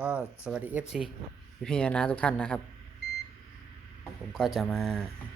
ก็สวัสดี FC พี่พี่นะทุกท่านนะครับ ผมก็จะมา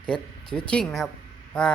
เทสสวิตชิ่งนะครับ ว่า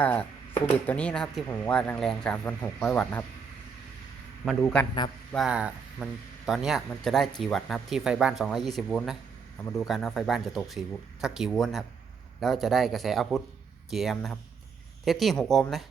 ฟูบิตตัวนี้นะครับ ที่ผมว่าแรงๆ3,600วัตต์นะครับ มาดูกันนะครับว่ามันตอนนี้มันจะได้กี่วัตต์นะครับ ที่ไฟบ้าน 220 โวลต์นะเรามาดูกันว่าไฟบ้านจะตก4โวลต์สักกี่โวลต์ครับ แล้วจะได้กระแสเอาพุทกี่แอมป์นะครับ เทสที่ 6 โอห์มนะ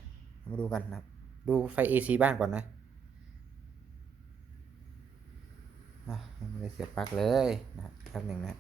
มาดูกันนะครับ ดูไฟ AC บ้านก่อนนะ อะยังไม่ได้เสียบปลั๊กเลยนะครับแป๊บหนึ่งนะอะ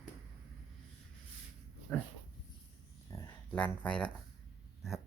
รันไฟแล้วนะครับ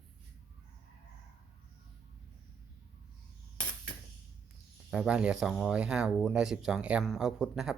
ไฟบ้านเหลือ 205 โวลต์ได้ 12 แอมป์เอาพุทนะครับ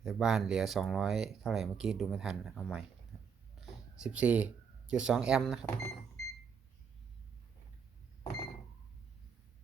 ไฟบ้านเหลือ 200 เท่าไหร่เมื่อกี้ดูไม่ทัน เอาใหม่ 14.2 แอมป์นะครับ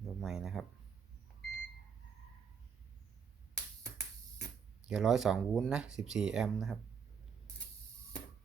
ดูใหม่นะครับ เดี๋ยวร้อยสองโวลต์นะสิบสี่แอมป์นะครับ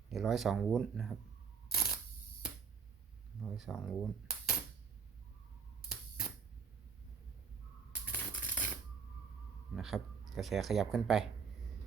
เดี๋ยวร้อยสองโวลต์นะครับร้อยสองโวลต์นะครับ กระแสขยับขึ้นไป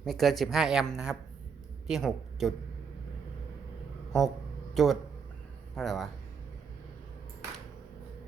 ไม่เกินสิบห้าแอมป์นะครับ ที่หกจุดหกจุดเท่าไหร่วะ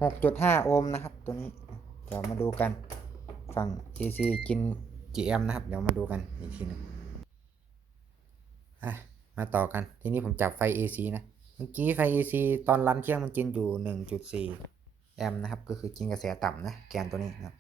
หกจุดห้าโอห์มนะครับ ตัวนี้เดี๋ยวมาดูกันฝั่ง AC กิน กี่แอมป์นะครับ เดี๋ยวมาดูกันอีกทีหนึงอะมาต่อกัน ทีนี้ผมจับไฟ AC นะ เมื่อกี้ไฟ AC ตอนรันเที่ยงมันกินอยู่ 1.4 แอมป์นะครับ ก็คือกินกระแสต่ำนะ แกนตัวนี้นะครับ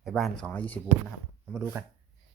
ไฟบ้าน 220โวลต์นะครับเรามาดูกัน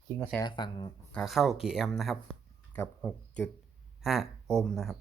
กินกระแสฝั่งขาเข้ากี่แอมป์นะครับ กับ 6.5 โอห์มนะครับ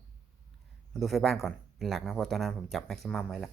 มาดูไฟบ้านก่อน เป็นหลักนะเพราะตอนนั้นผมจับแม็กซิมัมไว้ละ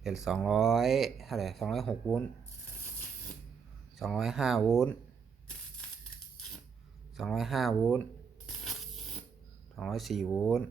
เดี๋ยว200เท่าไหร่206โวลต์ สองร้อยห้าโวลต์สองร้อยห้าโวลต์สองร้อยสี่โวลต์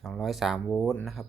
สองร้อยสามโวลต์นะครับ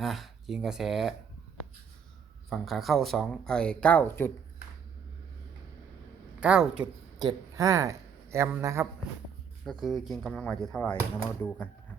อะยิงกระแส ฝั่งขาเข้าสองเอ้ยเก้าจุดเก้าจุดเจ็ดห้าแอมป์นะครับ ก็คือกินกำลังวัตต์อยู่เท่าไหร่เรามาดูกันนะครับ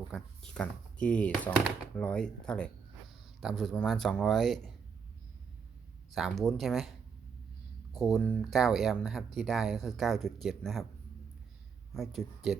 ดูกันคิดกันที่สองร้อยเท่าไหร่ต่ำสุดประมาณสองร้อยสามโวลต์ใช่ไหมคูณเก้าแอมป์นะครับ ที่ได้ก็คือเก้าจุดเจ็ดนะครับเก้าจุดเจ็ด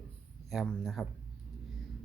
แอมป์นะครับ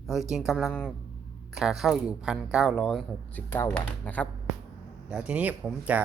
เรากินกำลังขาเข้าอยู่พันเก้าร้อยหกสิบเก้าวัตต์นะครับ เดี๋ยวทีนี้ผมจะ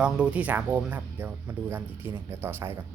ลองดูที่ 3 โอห์มนะครับ เดี๋ยวมาดูกันอีกทีหนึ่งเดี๋ยวต่อสายก่อน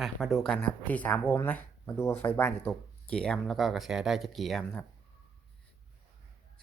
อะ มาดูกันครับที่ 3 โอห์มนะ มาดูว่าไฟบ้านจะตกกี่แอมป์แล้วก็กระแสได้จะกี่แอมป์นะครับ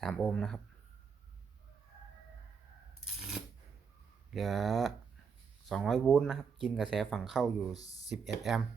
3โอห์มนะครับเหลือ200โวลต์นะครับ กินกระแสฝั่งเข้าอยู่11แอมป์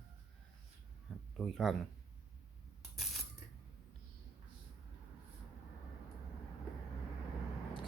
ดูอีกรอบนึง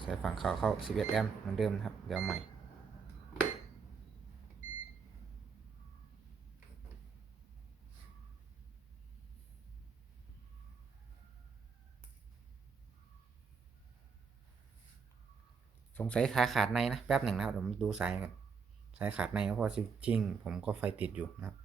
ใส่ฝั่งเข้าเข้า11แอมป์เหมือนเดิมนะครับ เดี๋ยวใหม่ สงสัยสายขาดในนะแป๊บหนึ่งนะครับเดี๋ยวผมดูสายกันสายขาดในเพราะจริงผมก็ไฟติดอยู่นะครับ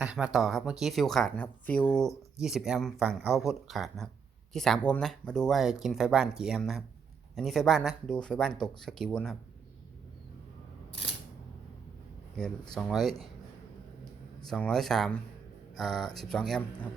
อะมาต่อครับเมื่อกี้ฟิวขาดนะครับฟิว20แอมป์ฝั่งเอาพุทขาดนะครับที่3โอห์มนะมาดูว่ากินไฟบ้านกี่แอมป์นะครับอันนี้ไฟบ้านนะดูไฟบ้านตกสักกี่โวลต์นะครับเหลือสองร้อยสองร้อยสามอ่าสิบสองแอมป์นะครับ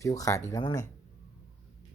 ฟิวขาดอีกแล้วมั้งเนี่ย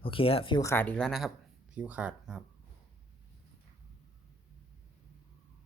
โอเคฮะฟิวขาดอีกแล้วนะครับ ฟิวขาดนะครับ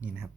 นี่นะครับ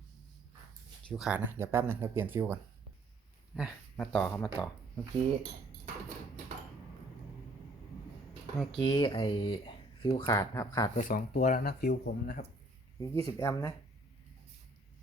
ฟิวขาดนะ เดี๋ยวแป๊บนึงเราเปลี่ยนฟิวก่อนอะมาต่อครับมาต่อ เมื่อกี้ เมื่อกี้ไอฟิวขาดนะครับ ขาดไปสองตัวแล้วนะ ฟิวผมนะครับ ฟิวยี่สิบแอมป์นะ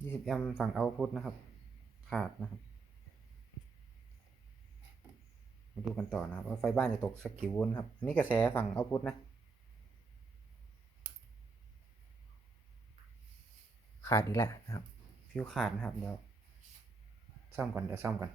ยี่สิบแอมป์ฝั่งเอาพุทนะครับ ขาดนะครับ มาดูกันต่อนะครับว่าไฟบ้านจะตกสักกี่โวลต์ครับอันนี้กระแสฝั่งเอาพุทนะ ขาดอีกแล้วนะครับฟิวขาดนะครับเดี๋ยวซ่อมก่อนเดี๋ยวซ่อมก่อน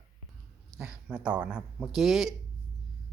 มาต่อนะครับ เมื่อกี้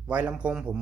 ไวลำโพงผม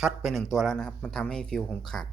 ช็อตไปหนึ่งตัวแล้วนะครับ มันทำให้ฟิวผมขาด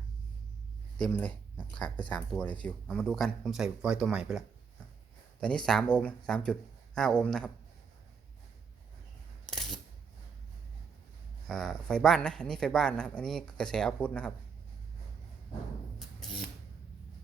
เต็มเลยนะขาดไปสามตัวเลยฟิว เอามาดูกัน ผมใส่ไวตัวใหม่ไปล้วแต่นี้สามโอห์มสามจุดห้าโอห์มนะครับ อ่า ไฟบ้านนะ อันนี้ไฟบ้านนะครับ อันนี้กระแสเอาพุทนะครับ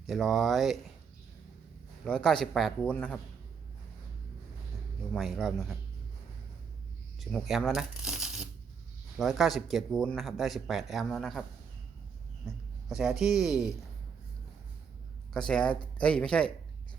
เดี๋ยวร้อยร้อยเก้าสิบแปดโวลต์นะครับดูใหม่อีกรอบนะครับสิบหกแอมป์แล้วนะร้อยเก้าสิบเจ็ดโวลต์นะครับ ได้สิบแปดแอมป์แล้วนะครับ กระแสที่ กระแส เอ้ย ไม่ใช่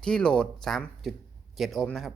ที่โหลดสามจุดเจ็ดโอห์มนะครับ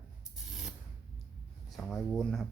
สองร้อยโวลต์นะครับ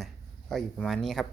นะ ก็อยู่ประมาณนี้ครับ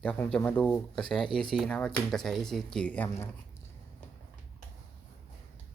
เดี๋ยวผมจะมาดูกระแส AC นะว่าจริงกระแส AC กี่แอมป์นะ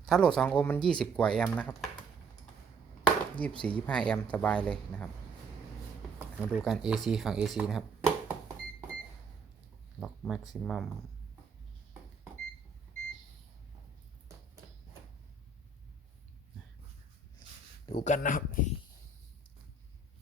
ถ้าโหลด2โอห์มมัน 20 กว่าแอมป์นะครับ 24 25 แอมป์สบายเลยนะครับ มาดูกัน AC ฝั่ง AC นะครับ ล็อกแม็กซิมัมดูกันนะครับ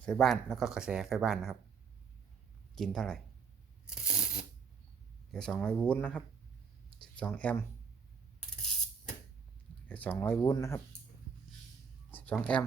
ไฟบ้านแล้วก็กระแสไฟบ้านนะครับ กินเท่าไหร่เดี๋ยวสองร้อยวุ้นนะครับสิบสองแอมเดี๋ยวสองร้อยวุ้นนะครับสิบสองแอม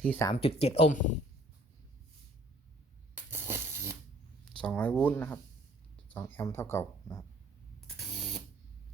ที่สามจุดเจ็ดโอมสองร้อยวุ้นนะครับสองแอมเท่าเก่านะครับ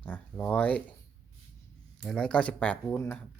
อะร้อยร้อยเก้าสิบแปดวุ้นนะครับ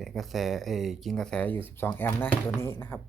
เดี๋ยวกระแสเอ้กินกระแสอยู่ 12 แอมป์นะตัวนี้นะครับ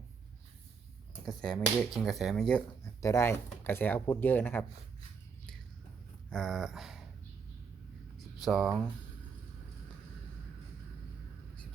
กระแสไม่เยอะกินกระแสไม่เยอะ จะได้กระแสเอาพุทเยอะนะครับอ่า12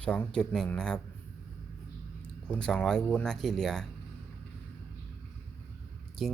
12.1 นะครับคูณ200โวลต์นะที่เหลือจริง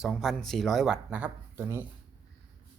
2,400 วัตต์นะครับ ตัวนี้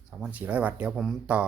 2,400 วัตต์ เดี๋ยวผมต่อ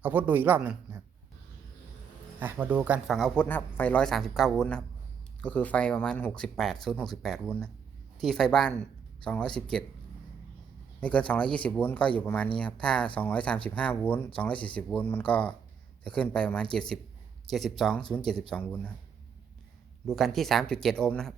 เอาพุทดูอีกรอบหนึ่งนะครับ อะมาดูกันฝั่งเอาพุทนะครับ ไฟ139โวลต์นะครับ ก็คือไฟประมาณ68 0 68โวลต์นะ ที่ไฟบ้าน217ไม่เกิน 220 โวลต์ก็อยู่ประมาณนี้ครับ ถ้า 235 โวลต์ 240 โวลต์ มันก็จะขึ้นไปประมาณ 70 72 0 72 โวลต์นะครับ ดูกันที่ 3.7 โอห์มนะครับ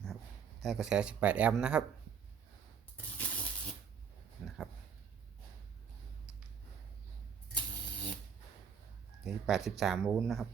นะครับได้กระแส 18 แอมป์นะครับ นี่แปดสิบสามโวลต์นะครับ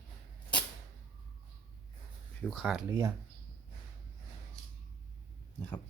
ฟิวขาดหรือยังนะครับ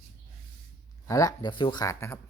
เอาละเดี๋ยวฟิวขาดนะครับ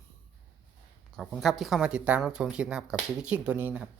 ขอบคุณครับที่เข้ามาติดตามรับชมคลิปนะครับ กับซีวิคิงตัวนี้นะครับ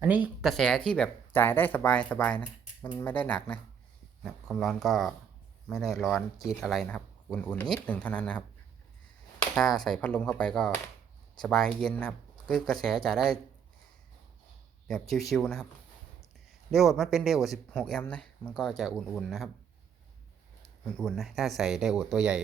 อันนี้กระแสที่แบบจ่ายได้สบายสบายนะ มันไม่ได้หนักนะนะความร้อนก็ไม่ได้ร้อนจี๊ดอะไรนะครับ อุ่นๆนิดหนึ่งเท่านั้นนะครับ ถ้าใส่พัดลมเข้าไปก็สบายเย็นนะครับก็กระแสจ่ายได้ แบบชิวๆนะครับเดโอดมันเป็นเดโอด16 แอมป์นะ มันก็จะอุ่นๆนะครับ อุ่นๆนะ ถ้าใส่ไดโอดตัวใหญ่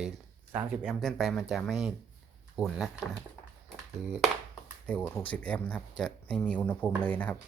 30 แอมป์ขึ้นไปมันจะไม่อุ่นละนะหรือไดโอด60 แอมป์นะครับ จะไม่มีอุณหภูมิเลยนะครับ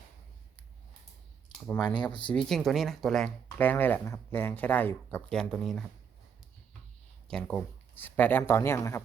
ประมาณนี้ครับสวิตชิ่งตัวนี้นะ ตัวแรง แรงเลยแหละนะครับ แรงใช้ได้อยู่กับแกนตัวนี้นะครับ แกนกลม 18 แอมป์ต่อเนื่องนะครับ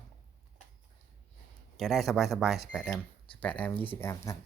จะได้สบายๆ 18 แอมป์ 18 แอมป์ 20 แอมป์นะครับ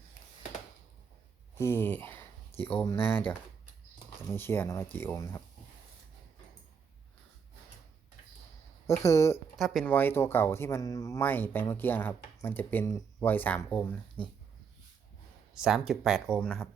ที่กี่โอห์มนะเดี๋ยวจะไม่เชื่อนะว่ากี่โอห์มนะครับ ก็คือถ้าเป็นไวตัวเก่าที่มันไหม้ไปเมื่อกี้นะครับ มันจะเป็นไวสามโอห์มนี่สามจุดแปดโอห์มนะครับ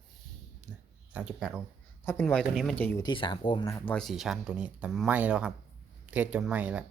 สามจุดแปดโอห์มถ้าเป็นไวตัวนี้มันจะอยู่ที่สามโอห์มนะครับไวสี่ชั้นตัวนี้แต่ไหม้แล้วครับ เทสจนไหม้แล้ว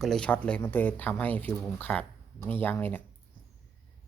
ก็เลยช็อตเลยมันเลยทำให้ฟิวผมขาดไม่ยั้งเลยเนี่ย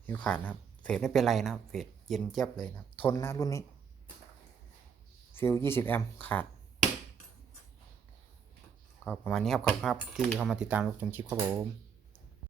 ฟิวขาดนะครับ เฟสไม่เป็นไรนะครับเฟส เย็นเจี๊ยบเลยนะทนนะรุ่นนี้ ฟิล20 แอมป์ขาด ก็ประมาณนี้ครับขอบคุณครับที่เข้ามาติดตามรับชมคลิปครับผม